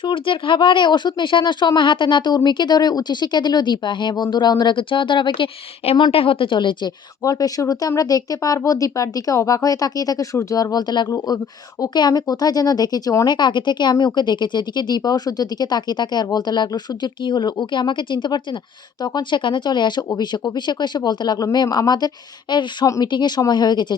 সূর্যের খাবারে ওষুধ মেশানোর সময় হাতে নাতে উর্মিকে ধরে উচ্চশিক্ষা দিল দীপা। হ্যাঁ বন্ধুরা, অনুরাগের ছোঁয়া ধারাবাহিকে এমনটাই হতে চলেছে। গল্পের শুরুতে আমরা দেখতে পারব দীপার দিকে অবাক হয়ে তাকিয়ে তাকে সূর্য আর বলতে লাগল, "ও- ওকে আমি কোথায় যেন দেখেছি? অনেক আগে থেকে আমি ওকে দেখেছি। এদিকে দীপা ও সূর্যের দিকে তাকিয়ে তাকে আর বলতে লাগল, সূর্যের কী হলো? ওকে আমাকে চিনতে পারছে না? তখন সেখানে চলে আসে অভিষেক। অভিষেক এসে বলতে লাগল, ম্যাম, আমাদের এর মিটিংয়ের সময় হয়ে গেছে,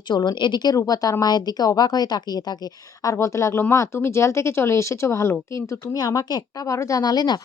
চলুন। এদিকে রূপা তার মায়ের দিকে অবাক হয়ে তাকিয়ে থাকে আর বলতে লাগল, মা, তুমি জেল থেকে চলে এসেছ ভালো, কিন্তু তুমি আমাকে একটা বারও জানালে না,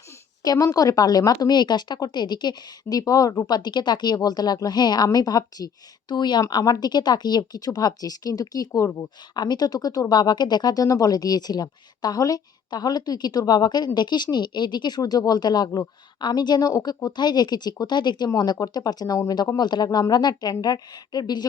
কেমন করে পারলে? মা, তুমি এই কাজটা করতে এদিকে দীপ রূপার দিকে তাকিয়ে বলতে লাগল হ্যাঁ আমি ভাবছি। তুই আম- আমার দিকে তাকিয়ে কিছু ভাবছিস, কিন্তু কি করব? আমি তো তোকে তোর বাবাকে দেখার জন্য বলে দিয়েছিলাম। তাহলে তাহলে তুই কি তোর বাবাকে দেখিসনি? এইদিকে সূর্য বলতে লাগল, আমি যেন ওকে কোথায় দেখেছি? কোথায় দেখছি মনে করতে পারছে না। উর্মি তখন বলতে লাগল, আমরা না টেন্ডারের বিল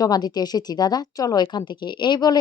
জমা দিতে এসেছি, দাদা। চলো এখান থেকে। এই বলে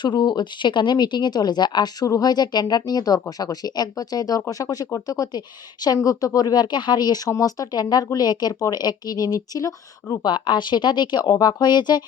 শুরু, সেখানে মিটিংয়ে চলে যায়। আর শুরু হয়ে যায় টেন্ডার নিয়ে দর কষাকষি। এক বছরে দর কষাকষি করতে করতে সেনগুপ্ত পরিবারকে হারিয়ে সমস্ত টেন্ডারগুলি একের পর এক কিনে নিচ্ছিল রূপা। আর সেটা দেখে অবাক হয়ে যায়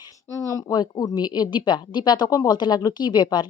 উর্মি, দীপা। দীপা তখন বলতে লাগল, কি ব্যাপার?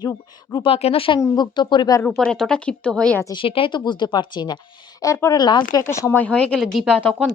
রূপা কেন সেনগুপ্ত পরিবারের উপর এতটা ক্ষিপ্ত হয়ে আছে, সেটাই তো বুঝতে পারছি না। এরপরে লাস্ট ব্রেকের সময় হয়ে গেলে দীপা তখন,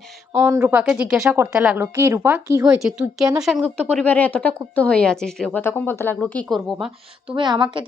অন রূপাকে জিজ্ঞাসা করতে লাগল, কি রূপা? কি হয়েছে? তুই কেন সেনগুপ্ত পরিবারে এতটা ক্ষুব্ধ হয়ে আছিস? রূপা তখন বলতে লাগল, কি করব মা? তুমি আমাকে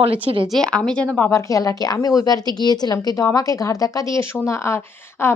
বলেছিলে যে আমি যেন বাবার খেয়াল রাখি। আমি ওই বাড়িতে গিয়েছিলাম, কিন্তু আমাকে ঘাড় ধাক্কা দিয়ে সোনা আর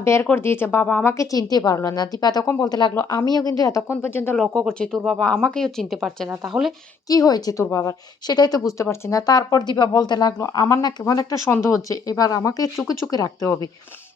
বের করে দিয়েছে। বাবা আমাকে চিনতে পারল না। দীপা তখন বলতে লাগল, আমিও কিন্তু এতক্ষণ পর্যন্ত লক্ষ্য করছি, তোর বাবা আমাকেও চিনতে পারছে না। তাহলে কি হয়েছে তোর বাবার? সেটাই তো বুঝতে পারছি না। তারপর দীপা বলতে লাগল আমার না কেমন একটা সন্দেহ হচ্ছে। এবার আমাকে চোখে চুকে রাখতে হবে।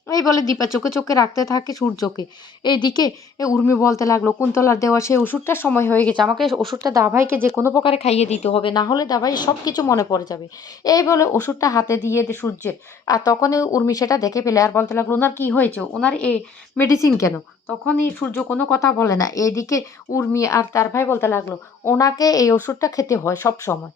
এই বলে দীপা চোখে চোখে রাখতে থাকে সূর্যকে। এইদিকে এ উর্মি বলতে লাগল, কুন্তলার দেওয়া সেই ওষুধটার সময় হয়ে গেছে। আমাকে ওষুধটা দাভাইকে যে কোনো প্রকারে খাইয়ে দিতে হবে, না হলে দাভাই সব কিছু মনে পড়ে যাবে। এই বলে ওষুধটা হাতে দিয়ে দে সূর্যের। আর তখনই উর্মি সেটা দেখে ফেলে আর বলতে লাগল, ওনার কি হয়েছে? ওনার এই মেডিসিন কেন? তখনই সূর্য কোনো কথা বলে না। এইদিকে উর্মি আর তার ভাই বলতে লাগল, ওনাকে এই ওষুধটা খেতে হয় সব সময়।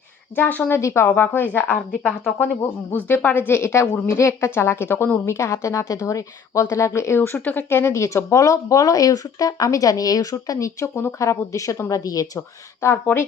যা শুনে দীপা অবাক হয়ে যায়। আর দীপা তখনই বুঝতে পারে যে এটা উর্মিরে একটা চালাকি। তখন উর্মিকে হাতে নাতে ধরে বলতে লাগল, এই ওষুধটাকে কেন দিয়েছ? বলো বলো এই ওষুধটা, আমি জানি এই ওষুধটা নিচ্ছ, কোনো খারাপ উদ্দেশ্যে তোমরা দিয়েছ। তারপরে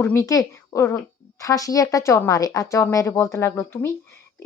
উর্মিকে ঠাসিয়ে একটা চর মারে। আর চর মেরে বলতে লাগল, তুমি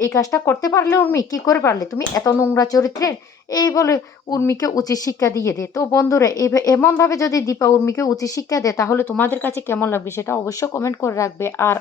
এই কাজটা করতে পারলে উর্মি, কি করে পারলে? তুমি এত নোংরা চরিত্রের? এই বলে উর্মিকে উচিত শিক্ষা দিয়ে দে। তো বন্ধুরা এমনভাবে যদি দীপা উর্মিকে উচিত শিক্ষা দেয়, তাহলে তোমাদের কাছে কেমন লাগবে সেটা অবশ্যই কমেন্ট করে রাখবে। আর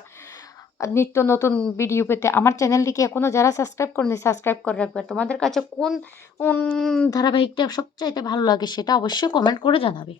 নিত্য নতুন ভিডিও পেতে আমার চ্যানেলটিকে এখনও যারা সাবস্ক্রাইব করেনি সাবস্ক্রাইব করে রাখবে। তোমাদের কাছে কোন কোন ধারাবাহিকটা সবচাইতে ভালো লাগে সেটা অবশ্যই কমেন্ট করে জানাবে।